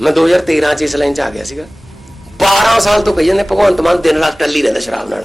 ਮੈਂ 2013 ਚ ਇਸ ਲਾਈਨ ਚ ਆ ਗਿਆ ਸੀਗਾ। 12 ਸਾਲ ਤੋਂ ਕਹੀ ਜਾਂਦੇ, ਭਗਵੰਤ ਮਾਨ ਦਿਨ ਰਾਤ ਟੱਲੀ ਰਹਿੰਦਾ ਸ਼ਰਾਬ ਨਾਲ।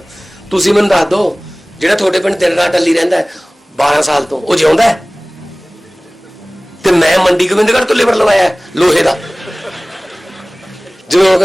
ਤੁਸੀਂ ਮੈਨੂੰ ਦੱਸ ਦਿਓ, ਜਿਹੜਾ ਤੁਹਾਡੇ ਪਿੰਡ ਦਿਨ ਰਾਤ ਟੱਲੀ ਰਹਿੰਦਾ ਹੈ 12 ਸਾਲ ਤੋਂ, ਉਹ ਜਿਉਂਦਾ ਹੈ? ਤੇ ਮੈਂ ਮੰਡੀ ਗੋਬਿੰਦਗੜ੍ਹ ਤੋਂ ਲੇਬਰ ਲਵਾਇਆ ਲੋਹੇ ਦਾ। ਜਦੋਂ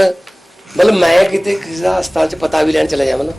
ਮਤਲਬ ਮੈਂ ਕਿਤੇ ਕਿਸੇ ਦਾ ਹਸਪਤਾਲ ਚ ਪਤਾ ਵੀ ਲੈਣ ਚਲਾ ਜਾਵਾਂ ਨਾ,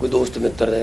ਕੋਈ ਦੋਸਤ ਮਿੱਤਰ ਦਾ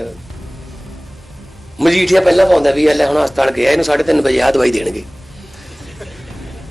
ਮਜੀਠੀਆ ਪਹਿਲਾਂ ਪਾਉਂਦਾ ਵੀ ਇਹ ਲੈ ਹੁਣ ਹਸਪਤਾਲ ਗਿਆ, ਇਹਨੂੰ 3:30 ਵਜੇ ਆ ਦਵਾਈ ਦੇਣਗੇ।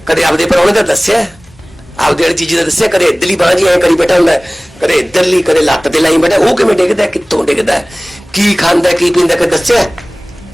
ਕਦੇ ਆਪਦੇ ਪਰੌਣੇ ਤਾਂ ਦੱਸਿਆ ਆਪਦੇ ਵਾਲੀ ਚੀਜ਼ ਦਾ ਦੱਸਿਆ, ਕਦੇ ਇਧਰਲੀ ਬਾਂਹ ਜੀ ਐ ਕਰੀ ਬੈਠਾ ਹੁੰਦਾ, ਕਦੇ ਇਧਰਲੀ, ਕਦੇ ਲੱਤ ਤੇ ਲਾਈ ਬੈਠਾ, ਉਹ ਕਿਵੇਂ ਡਿੱਗਦਾ, ਕਿੱਥੋਂ ਡਿੱਗਦਾ, ਕੀ ਖਾਂਦਾ, ਕੀ ਪੀਂਦਾ ਕਿ ਦੱਸਿਆ?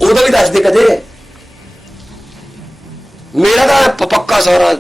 ਉਹਦਾ ਵੀ ਦੱਸ ਦੇ ਕਦੇ? ਮੇਰਾ ਤਾਂ ਪੱਕਾ ਸਾਰਾ,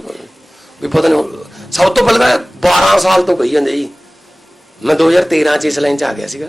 ਵੀ ਪਤਾ ਨਹੀਂ, ਸਭ ਤੋਂ ਪਹਿਲਾਂ ਤਾਂ 12 ਸਾਲ ਤੋਂ ਕਹੀ ਜਾਂਦੇ ਜੀ। ਮੈਂ 2013 ਚ ਇਸ ਲਾਈਨ ਚ ਆ ਗਿਆ ਸੀਗਾ।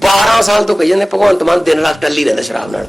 12 ਸਾਲ ਤੋਂ ਕਹੀ ਜਾਂਦੇ, ਭਗਵੰਤ ਮਾਨ ਦਿਨ ਰਾਤ ਟੱਲੀ ਰਹਿੰਦਾ ਸ਼ਰਾਬ ਨਾਲ।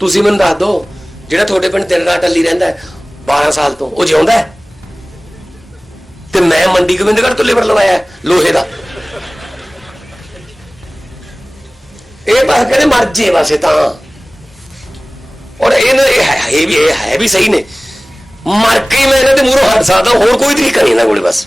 ਤੁਸੀਂ ਮੈਨੂੰ ਦੱਸ ਦਿਓ ਜਿਹੜਾ ਤੁਹਾਡੇ ਪਿੰਡ ਦਿਨ ਰਾਤ ਟੱਲੀ ਰਹਿੰਦਾ ਹੈ 12 ਸਾਲ ਤੋਂ, ਉਹ ਜਿਉਂਦਾ? ਹੈ ਤੇ ਮੈਂ ਮੰਡੀ ਗੋਬਿੰਦਗੜ੍ਹ ਤੋਂ ਲੇਬਰ ਲਵਾਇਆ ਲੋਹੇ ਦਾ। ਇਹ ਬਸ ਕਹਿੰਦੇ ਮਰ ਜੇ ਵਸੇ ਤਾਂ। ਔਰ ਇਹਨਾਂ ਇਹ ਹੈ ਵੀ, ਇਹ ਹੈ ਵੀ ਸਹੀ ਨੇ। ਮਰ ਕੇ ਮੈਂ ਇਹਨਾਂ ਦੇ ਮੂਹਰੋਂ ਹਟ ਸਕਦਾ, ਹੋਰ ਕੋਈ ਤਰੀਕਾ ਨਹੀਂ ਇਹਨਾਂ ਕੋਲੇ ਬਸ।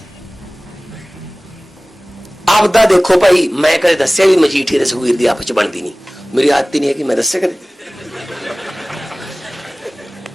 ਆਪਦਾ ਦੇਖੋ ਭਾਈ, ਮੈਂ ਕਦੇ ਦੱਸਿਆ ਵੀ ਮਜੀਠੀ ਦੇ ਸੁਖਵੀਰ ਦੀ ਆਪਸ ਚ ਬਣਦੀ ਨਹੀਂ। ਮੇਰੀ ਆਦਤ ਹੀ ਨਹੀਂ ਹੈ ਕਿ ਮੈਂ ਦੱਸਿਆ ਕਦੇ।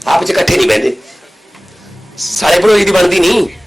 ਆਪਸ ਚ ਇਕੱਠੇ ਨਹੀਂ ਬਹਿੰਦੇ। ਸਾਰੇ ਭਰੋਈ ਦੀ ਬਣਦੀ ਨਹੀਂ।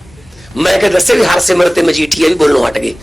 ਮੈਂ ਕਿ ਦੱਸਿਆ ਵੀ ਹਰ ਹਰਸਿਮਰਤ ਤੇ ਮਜੀਠੀਆ ਵੀ ਬੋਲਣੋਂ ਹਟ ਗਏ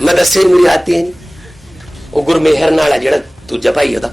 ਮੈਂ ਦੱਸਿਆ ਹੀ ਮੇਰੀ ਆਦਤ ਹੈ ਨਹੀਂ ਉਹ ਗੁਰਮੇਹਰ ਨਾਲ ਆ ਜਿਹੜਾ ਦੂਜਾ ਭਾਈ ਉਹਦਾ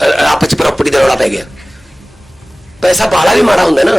ਅ- ਆਪਸ ਚ ਪ੍ਰਾਪਰਟੀ ਦਾ ਰੌਲਾ ਪੈ ਗਿਆ ਪੈਸਾ ਬਾਲਾ ਵੀ ਮਾੜਾ ਹੁੰਦਾ ਨਾ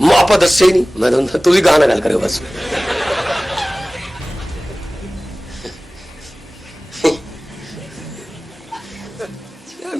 ਮੈਂ ਆਪਾਂ ਦੱਸਿਆ ਹੀ ਨਹੀਂ ਮੈਂ ਤੁਹਾਨੂੰ ਤੁਸੀਂ ਗਾਹ ਨਾਲ ਗੱਲ ਕਰਿਓ ਬਸ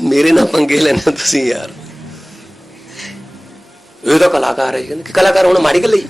ਮੇਰੇ ਨਾਲ ਪੰਗੇ ਲੈਣਾ ਤੁਸੀਂ ਯਾਰ ਇਹ ਤਾਂ ਕਲਾਕਾਰ ਹੈ ਕਿ ਕਲਾਕਾਰ ਹੁਣ ਮਾੜੀ ਗੱਲ ਹੈ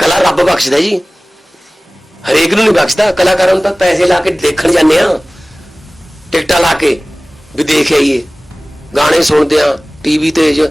ਕਲਾ ਰੱਬ ਬਖਸ਼ਦਾ ਜੀ। ਹਰੇਕ ਨੂੰ ਨਹੀਂ ਬਖਸ਼ਦਾ। ਕਲਾਕਾਰਾਂ ਨੂੰ ਤਾਂ ਪੈਸੇ ਲਾ ਕੇ ਦੇਖਣ ਜਾਂਦੇ ਆ ਟਿਕਟਾਂ ਲਾ ਕੇ ਵੀ ਦੇਖ ਆਈਏ। ਗਾਣੇ ਸੁਣਦੇ ਆ ਟੀਵੀ ਤੇ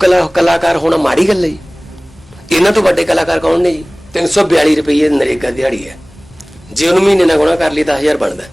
ਕਲਾ, ਕਲਾਕਾਰ ਹੋਣਾ ਮਾੜੀ ਗੱਲ ਹੈ ਜੀ। ਇਹਨਾਂ ਤੋਂ ਵੱਡੇ ਕਲਾਕਾਰ ਕੌਣ ਨੇ ਜੀ? 342 ਰੁਪਏ ਨਰੇਗਾ ਦਿਹਾੜੀ ਹੈ। ਜੇ ਉਹਨੂੰ ਮਹੀਨੇ ਨਾਲ ਗੁਣਾ ਕਰ ਲਈ 10000 ਬਣਦਾ। ਹੈ।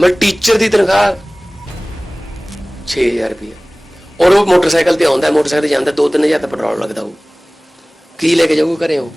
ਮੈਂ ਟੀਚਰ ਦੀ ਤਨਖਾਹ 6000 ਰੁਪਏ ਔਰ ਉਹ ਮੋਟਰਸਾਈਕਲ ਤੇ ਆਉਂਦਾ। ਮੋਟਰਸਾਈਕਲ ਤੇ ਜਾਂਦਾ। 2-3000 ਤਾਂ ਪੈਟਰੋਲ ਲੱਗਦਾ ਉਹ ਕੀ ਲੈ ਕੇ ਜਾਊਗਾ ਘਰੇ ਉਹ?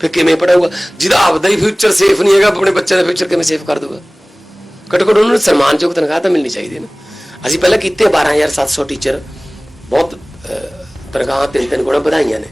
ਫਿਰ ਕਿਵੇਂ ਪੜਾਊਗਾ ਜਿਹਦਾ ਆਪਦਾ ਹੀ ਫਿਊਚਰ ਸੇਫ ਨਹੀਂ ਹੈਗਾ ਆਪਣੇ ਬੱਚੇ ਦਾ ਫਿਊਚਰ ਕਿਵੇਂ ਸੇਫ ਕਰ ਦੂਗਾ ਘੱਟੋ ਘੱਟ ਉਹਨਾਂ ਨੂੰ ਸਨਮਾਨਯੋਗ ਤਨਖਾਹ ਤਾਂ ਮਿਲਣੀ ਚਾਹੀਦੀ ਨਾ। ਅਸੀਂ ਪਹਿਲਾਂ ਕੀਤੇ 12700 ਟੀਚਰ ਬਹੁਤ ਅਹ, ਤਨਖਾਹਾਂ ਤਿੰਨ ਤਿੰਨ ਗੁਣਾ ਵਧਾਈਆਂ ਨੇ।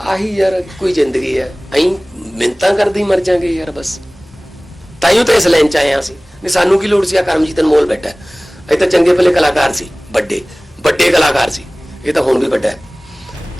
ਆਹੀ ਯਾਰ ਕੋਈ ਜ਼ਿੰਦਗੀ ਹੈ। ਅਸੀਂ ਮਿੰਤਾਂ ਕਰਦੇ ਹੀ ਮਰ ਜਾਾਂਗੇ ਯਾਰ ਬਸ। ਤਾਈਓ ਤਾਂ ਇਸ ਲਾਈਨ ਚ ਆਏ ਹਾਂ ਅਸੀਂ। ਨਹੀਂ ਸਾਨੂੰ ਕੀ ਲੋੜ ਸੀ? ਆ ਕਰਮਜੀਤ ਅਨਮੋਲ ਬੈਠਾ ਇਹ ਤਾਂ ਚੰਗੇ ਭਲੇ ਕਲਾਕਾਰ ਸੀ ਵੱਡੇ ਵੱਡੇ ਕਲਾਕਾਰ ਸੀ। ਇਹ ਤਾਂ ਹੁਣ ਵੀ ਵੱਡਾ ਹੈ।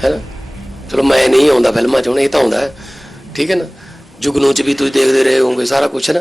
ਹੈਨਾ ਚਲੋ ਮੈਂ ਨਹੀਂ ਆਉਂਦਾ ਫਿਲਮਾਂ ਚ, ਹੁਣ ਇਹ ਤਾਂ ਆਉਂਦਾ ਹੈ। ਠੀਕ ਹੈ ਨਾ? ਜੁਗਨੂ ਚ ਵੀ ਤੁਸੀਂ ਦੇਖਦੇ ਰਹੇ ਹੋਵੋਗੇ, ਸਾਰਾ ਕੁਝ ਨਾ?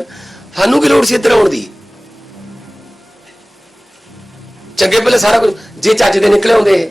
ਸਾਨੂੰ ਕੀ ਲੋੜ ਸੀ ਇੱਧਰ ਆਉਣ ਦੀ? ਚੰਗੇ ਭਲੇ ਸਾਰਾ ਕੁਝ ਜੇ ਚੱਜ ਦੇ ਨਿਕਲੇ ਆਉਂਦੇ ਇਹ।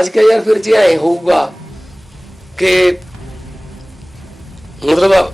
ਅੱਜ ਕਿਹਾ ਯਾਰ ਫਿਰ ਜੇ ਐ ਹੋਊਗਾ ਕਿ ਮਤਲਬ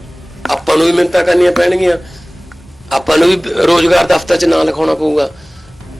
ਆਪਾਂ ਨੂੰ ਵੀ ਮਿਹਨਤਾਂ ਕਰਨੀਆਂ ਪੈਣਗੀਆਂ। ਆਪਾਂ ਨੂੰ ਵੀ ਰੋਜ਼ਗਾਰ ਦਫ਼ਤਰ 'ਚ ਨਾਂ ਲਿਖਾਉਣਾ ਪਊਗਾ।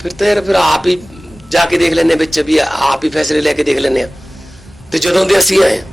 ਫਿਰ ਤਾਂ ਯਾਰ, ਫਿਰ ਆਪ ਹੀ ਜਾ ਕੇ ਦੇਖ ਲੈਣੇ ਵਿੱਚ ਵੀ, ਆਪ ਹੀ ਫੈਸਲੇ ਲੈ ਕੇ ਦੇਖ ਲੈਣੇ ਆ ਤੇ ਜਦੋਂ ਦੇ ਅਸੀਂ ਆਏ ਹਾਂ,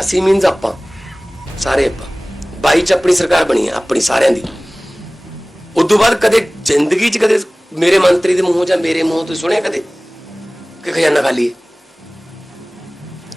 ਅਸੀਂ ਮੀਨਸ ਆਪਾਂ ਸਾਰੇ ਆਪਾਂ ਬਾਈ ਚ ਆਪਣੀ ਸਰਕਾਰ ਬਣੀ ਹੈ ਆਪਣੀ ਸਾਰਿਆਂ ਦੀ। ਉਦੋਂ ਬਾਅਦ ਕਦੇ ਜ਼ਿੰਦਗੀ 'ਚ ਕਦੇ ਮੇਰੇ ਮੰਤਰੀ ਦੇ ਮੂੰਹੋਂ ਜਾਂ ਮੇਰੇ ਮੂੰਹੋਂ ਤੋਂ ਸੁਣਿਆ ਕਦੇ ਕਿ ਖਜ਼ਾਨਾ ਖਾਲੀ ਹੈ?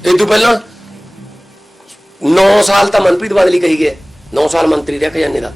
ਇਹ ਤੋਂ ਪਹਿਲਾਂ 9 ਸਾਲ ਤਾਂ ਮਨਪ੍ਰੀਤ ਬਾਦਲ ਹੀ ਕਹੀ ਗਿਆ 9 ਸਾਲ ਮੰਤਰੀ ਰਿਹਾ ਖਜ਼ਾਨੇ ਦਾ।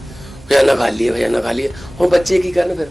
ਖਜ਼ਾਨਾ ਖਾਲੀ ਹੈ ਖਜ਼ਾਨਾ ਖਾਲੀ ਹੈ। ਹੁਣ ਬੱਚੇ ਕੀ ਕਰਨ ਫਿਰ?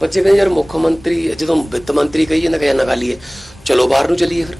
ਬੱਚੇ ਕਹਿੰਦੇ ਯਾਰ ਮੁੱਖ ਮੰਤਰੀ ਜਦੋਂ ਵਿੱਤ ਮੰਤਰੀ ਕਹੀ ਜਾਂਦਾ ਖਜ਼ਾਨਾ ਖਾਲੀ ਹੈ। ਚਲੋ ਬਾਹਰ ਨੂੰ ਚਲੀਏ ਫਿਰ।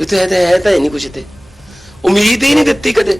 ਇੱਥੇ ਹੈ ਤਾਂ ਹੈ ਤਾਂ ਨਹੀਂ ਕੁਛ ਤੇ ਉਮੀਦ ਹੀ ਨਹੀਂ ਦਿੱਤੀ ਕਦੇ।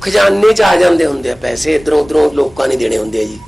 ਖਜ਼ਾਨੇ 'ਚ ਆ ਜਾਂਦੇ ਹੁੰਦੇ ਆ ਪੈਸੇ, ਇਧਰੋਂ ਉਧਰੋਂ ਲੋਕਾਂ ਨੇ ਦੇਣੇ ਹੁੰਦੇ ਆ ਜੀ।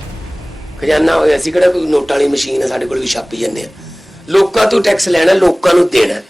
ਖਜ਼ਾਨਾ ਹੋਇਆ ਅਸੀਂ ਕਿਹੜਾ, ਕੋਈ ਨੋਟਾਂ ਵਾਲੀ ਮਸ਼ੀਨ ਹੈ ਸਾਡੇ ਕੋਲ ਵੀ ਛਾਪੀ ਜਾਂਦੇ ਆ। ਲੋਕਾਂ ਤੋਂ ਟੈਕਸ ਲੈਣਾ, ਲੋਕਾਂ ਨੂੰ ਦੇਣਾ।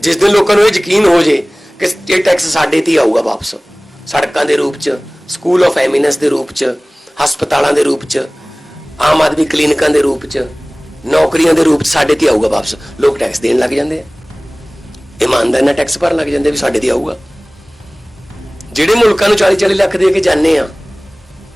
ਜਿਸ ਦਿਨ ਲੋਕਾਂ ਨੂੰ ਇਹ ਯਕੀਨ ਹੋ ਜੇ ਕਿ ਇਹ ਟੈਕਸ ਸਾਡੇ ਤੇ ਹੀ ਆਊਗਾ ਵਾਪਸ। ਸੜਕਾਂ ਦੇ ਰੂਪ 'ਚ ਸਕੂਲ ਆਫ ਐਮਿਨੈਂਸ ਦੇ ਰੂਪ 'ਚ, ਹਸਪਤਾਲਾਂ ਦੇ ਰੂਪ 'ਚ, ਆਮ ਆਦਮੀ ਕਲੀਨਿਕਾਂ ਦੇ ਰੂਪ 'ਚ। ਨੌਕਰੀਆਂ ਦੇ ਰੂਪ ਸਾਡੇ ਤੇ ਹੀ ਆਊਗਾ ਵਾਪਸ। ਲੋਕ ਟੈਕਸ ਦੇਣ ਲੱਗ ਜਾਂਦੇ ਆ। ਇਮਾਨਦਾਰ ਨਾਲ ਟੈਕਸ ਭਰਨ ਲੱਗ ਜਾਂਦੇ ਵੀ ਸਾਡੇ ਤੇ ਆਊਗਾ। ਜਿਹੜੇ ਮੁਲਕਾਂ ਨੂੰ 40 40 ਲੱਖ ਦੇ ਕੇ ਜਾਂਦੇ ਆ,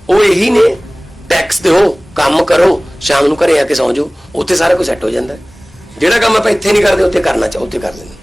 ਉਹ ਇਹੀ ਨੇ ਟੈਕਸ ਦਿਓ, ਕੰਮ ਕਰੋ, ਸ਼ਾਮ ਨੂੰ ਘਰੇ ਆ ਕੇ ਸੌਂ ਜਾਓ, ਉੱਥੇ ਸਾਰਾ ਕੁਝ ਸੈੱਟ ਹੋ ਜਾਂਦਾ। ਜਿਹੜਾ ਕੰਮ ਆਪਾਂ ਇੱਥੇ ਨਹੀਂ ਕਰਦੇ, ਉੱਥੇ ਕਰਨਾ ਚਾਹੋ, ਉੱਥੇ ਕਰ ਲੈਂਦੇ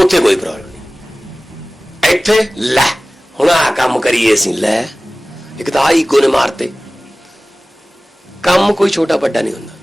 ਉੱਥੇ ਕੋਈ ਪ੍ਰੋਬਲਮ ਨਹੀਂ। ਇੱਥੇ ਲੈ, ਹੁਣ ਆ ਕੰਮ ਕਰੀਏ ਅਸੀਂ, ਲੈ। ਇੱਕ ਤਾਂ ਆਈ ਈਗੋ ਨੇ ਮਾਰਤੇ। ਕੰਮ ਕੋਈ ਛੋਟਾ ਵੱਡਾ ਨਹੀਂ ਹੁੰਦਾ।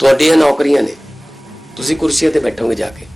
ਤੁਹਾਡੀਆਂ ਨੌਕਰੀਆਂ ਨੇ। ਤੁਸੀਂ ਕੁਰਸੀਆਂ ਤੇ ਬੈਠੋਗੇ ਜਾ ਕੇ।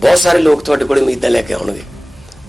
ਬਹੁਤ ਸਾਰੇ ਲੋਕ ਤੁਹਾਡੇ ਕੋਲ ਉਮੀਦਾਂ ਲੈ ਕੇ ਆਉਣਗੇ।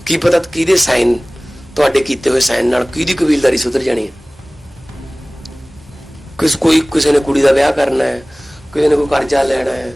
ਕੀ ਪਤਾ ਕਿਹਦੇ ਸਾਈਨ, ਤੁਹਾਡੇ ਕੀਤੇ ਹੋਏ ਸਾਈਨ ਨਾਲ ਕਿਹਦੀ ਕਬੀਲਦਾਰੀ ਸੁਧਰ ਜਾਣੀ ਹੈ। ਕਿਸ, ਕੋਈ ਕਿਸੇ ਨੇ ਕੁੜੀ ਦਾ ਵਿਆਹ ਕਰਨਾ ਹੈ, ਕਿਸੇ ਨੇ ਕੋਈ ਕਰਜ਼ਾ ਲੈਣਾ ਹੈ,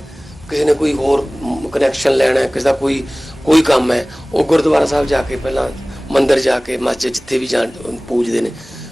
ਕਿਸੇ ਨੇ ਕੋਈ ਹੋਰ ਕਨੈਕਸ਼ਨ ਲੈਣਾ ਹੈ, ਕਿਸੇ ਦਾ ਕੋਈ ਕੋਈ ਕੰਮ ਹੈ। ਉਹ ਗੁਰਦੁਆਰਾ ਸਾਹਿਬ ਜਾ ਕੇ ਪਹਿਲਾਂ ਮੰਦਿਰ ਜਾ ਕੇ, ਮਸਜਿਦ ਜਿੱਥੇ ਵੀ ਜਾਣ ਪੂਜਦੇ ਨੇ,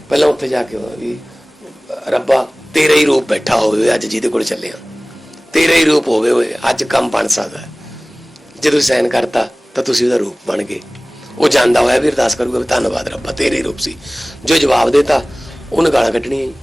ਪਹਿਲਾਂ ਉੱਥੇ ਜਾ ਕੇ ਵੀ ਰੱਬਾ ਤੇਰਾ ਹੀ ਰੂਪ ਬੈਠਾ ਹੋਵੇ ਅੱਜ ਜਿਹਦੇ ਕੋਲ ਚੱਲੇ ਆ। ਤੇਰਾ ਹੀ ਰੂਪ ਹੋਵੇ ਓਏ, ਅੱਜ ਕੰਮ ਬਣ ਸਕਦਾ। ਜਦੋਂ ਸਾਈਨ ਕਰਤਾ, ਤਾਂ ਤੁਸੀਂ ਉਹਦਾ ਰੂਪ ਬਣ ਗਏ। ਉਹ ਜਾਣਦਾ ਹੋਇਆ ਵੀ ਅਰਦਾਸ ਕਰੂਗਾ ਵੀ ਧੰਨਵਾਦ ਰੱਬਾ, ਤੇਰੇ ਰੂਪ ਸੀ। ਜੋ ਜਵਾਬ ਦੇਤਾ, ਉਹਨੇ ਗਾਲਾਂ ਕੱਢਣੀਆਂ ਜੀ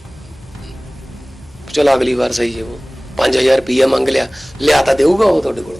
ਚਲ ਅਗਲੀ ਵਾਰ ਸਹੀ ਹੈ ਉਹ। 5000 ਰੁਪਈਆ ਮੰਗ ਲਿਆ। ਲਿਆ ਤਾਂ ਦੇਊਗਾ ਉਹ ਤੁਹਾਡੇ ਕੋਲ।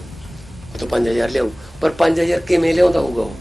ਉਹ ਤਾਂ 5000 ਲਿਆਊ। ਪਰ 5000 ਕਿਵੇਂ ਲਿਆਉਂਦਾ ਹੋਊਗਾ ਉਹ?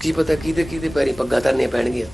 ਕੀ ਪਤਾ ਕਿਹਦੇ ਕਿਹਦੇ ਪੈਰੀ ਪੱਗਾਂ ਧਰਨੀਆਂ ਪੈਣਗੀਆਂ।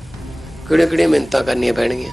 ਕਿਹੜੇ ਕਿਹੜੇ ਮਿੰਤਾਂ ਕਰਨੀਆਂ ਪੈਣਗੀਆਂ।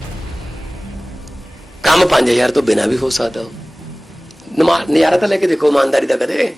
ਕੰਮ 5000 ਤੋਂ ਬਿਨਾ ਵੀ ਹੋ ਸਕਦਾ ਉਹ। ਨਜ਼ਾਰਾ ਤਾਂ ਲੈ ਕੇ ਦੇਖੋ, ਇਮਾਨਦਾਰੀ ਦਾ ਕਦੇ।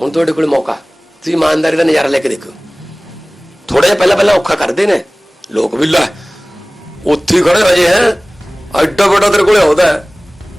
ਹੁਣ ਤੁਹਾਡੇ ਕੋਲ ਮੌਕਾ। ਤੁਸੀਂ ਇਮਾਨਦਾਰੀ ਦਾ ਨਜ਼ਾਰਾ ਲੈ ਕੇ ਦੇਖੋ। ਥੋੜਾ ਜਿਹਾ ਪਹਿਲਾਂ ਪਹਿਲਾਂ ਔਖਾ ਕਰਦੇ ਨੇ। ਲੋਕ ਵੀ ਲੈ, ਉੱਥੇ ਖੜੇ ਹੋਏ ਹੈ। ਐਡਾ ਵੱਡਾ ਤੇਰੇ ਕੋਲੇ ਆਉਂਦਾ ਹੈ।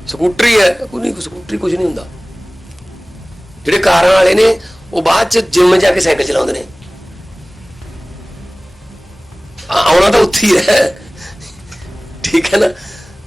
ਸਕੂਟਰੀ ਹੈ। ਕੋਈ ਨਹੀਂ, ਸਕੂਟਰੀ ਕੁਝ ਨਹੀਂ ਹੁੰਦਾ। ਜਿਹੜੇ ਕਾਰਾਂ ਵਾਲੇ ਨੇ, ਉਹ ਬਾਅਦ ਚ ਜਿੰਮ ਜਾ ਕੇ ਸਾਈਕਲ ਚਲਾਉਂਦੇ ਨੇ। ਆਉਣਾ ਤਾਂ ਉੱਥੇ ਹੀ ਹੈ। ਠੀਕ ਹੈ ਨਾ?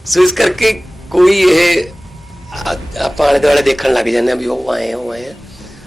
ਸੋ ਇਸ ਕਰਕੇ ਕੋਈ ਇਹ ਆਪਾਂ ਆਲੇ ਦੁਆਲੇ ਦੇਖਣ ਲੱਗ ਜਾਂਦੇ ਆ ਵੀ ਉਹ ਆਏ ਉਹ ਆਏ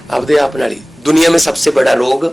ਆਪਦੇ ਆਪ ਨਾਲ ਹੀ। ਦੁਨੀਆ ਮੇਂ ਸਭ ਤੋਂ ਬੜਾ ਰੋਗ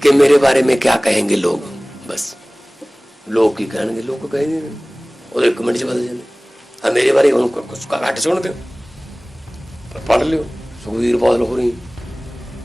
ਕਿ ਮੇਰੇ ਬਾਰੇ ਮੈਂ ਕਿਆ ਕਹੇਂਗੇ ਲੋਗ? ਬਸ। ਲੋਕ ਕੀ ਕਹਿਣਗੇ? ਲੋਕ ਕਹਿੰਦੇ ਨੇ। ਉਹਦੇ ਕਮੈਂਟ ਚ ਬਦਲ ਜਾਂਦੇ। ਆ ਮੇਰੇ ਬਾਰੇ ਹੁਣ ਕੁਝ ਘੱਟ ਸੁਣਦੇ ਹੋ? ਪੜ੍ਹ ਲਿਓ। ਸੁਖਵੀਰ ਬਾਦਲ ਹੋਰੀ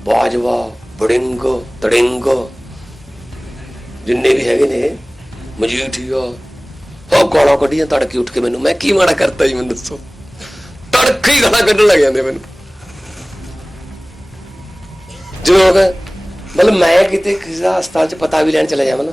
ਬਾਜਵਾ, ਬੜਿੰਗ, ਤੜਿੰਗ। ਜਿੰਨੇ ਵੀ ਹੈਗੇ ਨੇ, ਮਜੀਠੀਆ ਉਹ ਗਾਲਾਂ ਕੱਢੀਆਂ ਤੜਕੇ ਉੱਠ ਕੇ ਮੈਨੂੰ। ਮੈਂ ਕੀ ਮਾੜਾ ਕਰਤਾ ਜੀ ਮੈਨੂੰ ਦੱਸੋ। ਤੜਕੇ ਹੀ ਗਾਲਾਂ ਕੱਢਣ ਲੱਗ ਜਾਂਦੇ ਮੈਨੂੰ। ਜਿਵੇਂ ਹੋ ਮਤਲਬ ਮੈਂ ਕਿਤੇ ਕਿਸੇ ਹਸਪਤਾਲ ਚ ਪਤਾ ਵੀ ਲੈਣ ਚਲਾ ਜਾਵਾਂ ਨਾ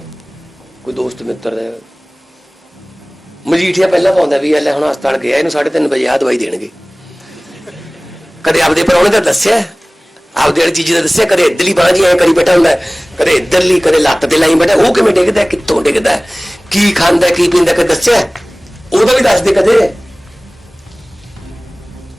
ਕੋਈ ਦੋਸਤ ਮਿੱਤਰ ਦਾ। ਮਜੀਠੀਆ ਪਹਿਲਾਂ ਪਾਉਂਦਾ ਵੀ ਇਹ ਲੈ ਹੁਣ ਹਸਪਤਾਲ ਗਿਆ ਇਹਨੂੰ 3:30 ਵਜੇ ਆ ਦਵਾਈ ਦੇਣਗੇ। ਕਦੇ ਆਪਦੇ ਪਰੌਣੇ ਦਾ ਦੱਸਿਆ? ਆਪਦੇ ਵਾਲੀ ਚੀਜ਼ ਦਾ ਦੱਸਿਆ? ਕਦੇ ਇਧਰਲੀ ਬਾਂਹ ਜੀ ਐ ਕਰੀ ਬੈਠਾ ਹੁੰਦਾ। ਹੈ, ਕਦੇ ਇਧਰਲੀ ਕਦੇ ਲੱਤ ਤੇ ਲਾਈ ਬੈਠਾ। ਉਹ ਕਿਵੇਂ ਡਿੱਗਦਾ ਕਿੱਥੋਂ ਡਿੱਗਦਾ? ਕੀ ਖਾਂਦਾ, ਕੀ ਪੀਂਦਾ ਕਦੇ ਦੱਸਿਆ? ਉਹਦਾ ਵੀ ਦੱਸ ਦੇ ਕਦੇ?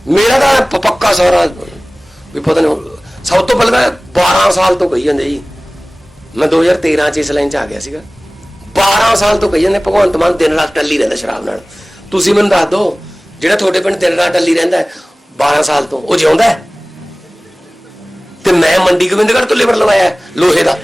ਮੇਰਾ ਤਾਂ ਪੱਕਾ ਸਾਰਾ ਵੀ ਪਤਾ ਨਹੀਂ ਸਭ ਤੋਂ ਪਹਿਲਾਂ 12 ਸਾਲ ਤੋਂ ਕਹੀ ਜਾਂਦੇ ਜੀ। ਮੈਂ 2013 ਚ ਇਸ ਲਾਈਨ ਚ ਆ ਗਿਆ ਸੀਗਾ। 12 ਸਾਲ ਤੋਂ ਕਹੀ ਜਾਂਦੇ, ਭਗਵੰਤ ਮਾਨ ਦਿਨ ਰਾਤ ਟੱਲੀ ਰਹਿੰਦਾ ਸ਼ਰਾਬ ਨਾਲ। ਤੁਸੀਂ ਮੈਨੂੰ ਦੱਸ ਦਿਓ, ਜਿਹੜਾ ਤੁਹਾਡੇ ਪਿੰਡ ਦਿਨ ਰਾਤ ਟੱਲੀ ਰਹਿੰਦਾ ਹੈ 12 ਸਾਲ ਤੋਂ, ਉਹ ਜਿਉਂਦਾ ਤੇ ਮੈਂ ਮੰਡੀ ਗੋਬਿੰਦਗੜ੍ਹ ਤੋਂ ਲੇਬਰ ਲਵਾਇਆ ਲੋਹੇ ਦਾ।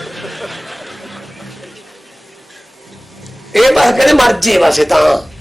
ਇਹ ਬਸ ਕਹਿੰਦੇ ਮਰ ਜੇ ਵਸੇ ਤਾਂ।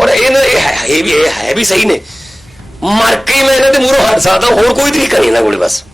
ਔਰ ਇਹ ਨਾ- ਇਹ ਹੈ ਇਹ ਵੀ ਇਹ ਹੈ ਵੀ ਸਹੀ ਨੇ। ਮਰ ਕੇ ਮੈਂ ਇਹਨਾਂ ਦੇ ਮੂਹਰੋਂ ਹਟ ਸਕਦਾ ਹੋਰ ਕੋਈ ਤਰੀਕਾ ਨਹੀਂ ਇਹਨਾਂ ਕੋਲੇ ਬਸ।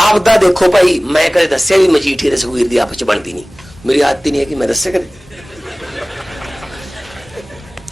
ਆਪਦਾ ਦੇਖੋ ਭਾਈ ਮੈਂ ਕਦੇ ਦੱਸਿਆ ਵੀ ਮਜੀਠੀ ਤੇ ਸੁਖਵੀਰ ਦੀ ਆਪਸ ਚ ਬਣਦੀ ਨਹੀਂ। ਮੇਰੀ ਆਦਤ ਹੀ ਨਹੀਂ ਹੈ ਕਿ ਮੈਂ ਦੱਸਿਆ ਕਦੇ।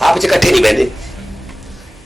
ਆਪਸ ਚ ਇਕੱਠੇ ਨਹੀਂ ਬਹਿੰਦੇ।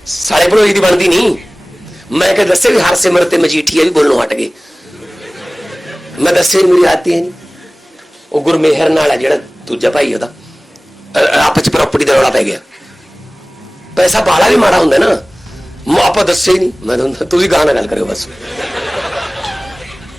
ਸਾਲੇ ਭਰੋਈ ਦੀ ਬਣਦੀ ਨਹੀਂ। ਮੈਂ ਕਦੇ ਦੱਸਿਆ ਵੀ ਹਰ ਸਿਮਰ ਤੇ ਮਜੀਠੀਆ ਵੀ ਬੋਲਣੋਂ ਹਟ ਗਏ। ਮੈਂ ਦੱਸਿਆ ਨੀ, ਮੇਰੀ ਆਦਤ ਹੀ ਹੈ ਨਹੀਂ। ਉਹ ਗੁਰਮੇਹਰ ਨਾਲ ਹੈ ਜਿਹੜਾ ਦੂਜਾ ਭਾਈ ਉਹਦਾ। ਅ- ਆਪਸ ਚ ਪ੍ਰਾਪਰਟੀ ਦਾ ਰੌਲਾ ਪੈ ਗਿਆ। ਪੈਸਾ ਬਾਲਾ ਵੀ ਮਾੜਾ ਹੁੰਦਾ ਨਾ। ਮੈਂ ਆਪਾਂ ਦੱਸਿਆ ਹੀ ਨਹੀਂ। ਮੈਂ ਤੁਹਾਨੂੰ ਤੁਸੀਂ ਗਾਣਾ ਗੱਲ ਕਰਿਓ ਬਸ।